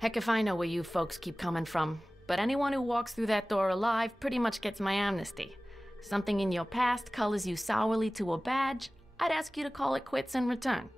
Heck if I know where you folks keep coming from, but anyone who walks through that door alive pretty much gets my amnesty. Something in your past colors you sourly to a badge, I'd ask you to call it quits in return.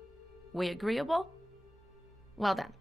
We agreeable? Well then,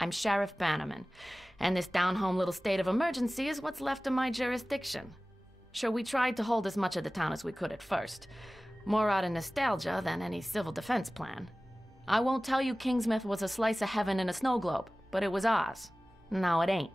I'm Sheriff Bannerman, and this down home little state of emergency is what's left of my jurisdiction. Sure, we tried to hold as much of the town as we could at first, more out of nostalgia than any civil defense plan. I won't tell you Kingsmouth was a slice of heaven in a snow globe, but it was ours. Now it ain't.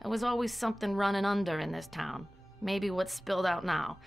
There was always something running under in this town. Maybe what's spilled out now.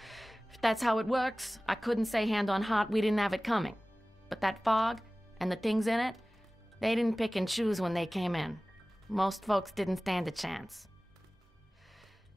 If that's how it works, I couldn't say hand on heart we didn't have it coming. But that fog, and the things in it, they didn't pick and choose when they came in. Most folks didn't stand a chance.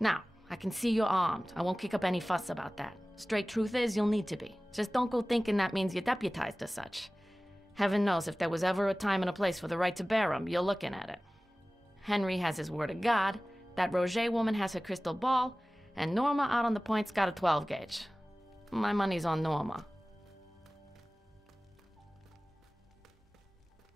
Now, I can see you're armed. I won't kick up any fuss about that. Straight truth is, you'll need to be. Just don't go thinking that means you're deputized as such. Heaven knows if there was ever a time and a place for the right to bear 'em, you're looking at it. Henry has his word of God, that Roget woman has her crystal ball, and Norma out on the point's got a 12 gauge. My money's on Norma.